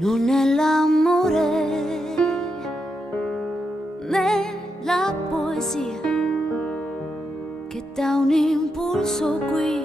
non è l'amore né la poesia che dà un impulso qui,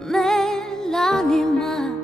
né l'anima,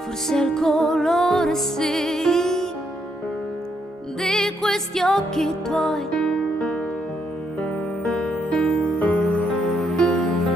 forse il colore sì di questi occhi tuoi.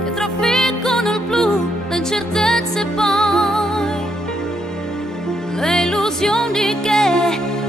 Che trafficano il blu, le incertezze poi la ilusión de que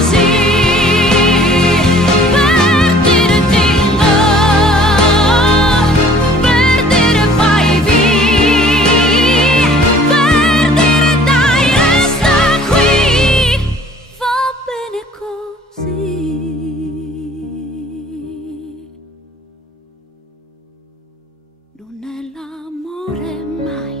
non è l'amore mai,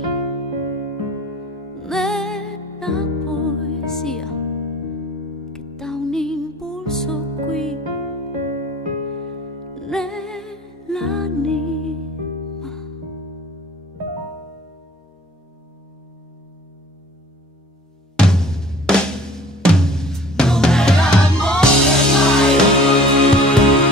né la poesia che dà un impulso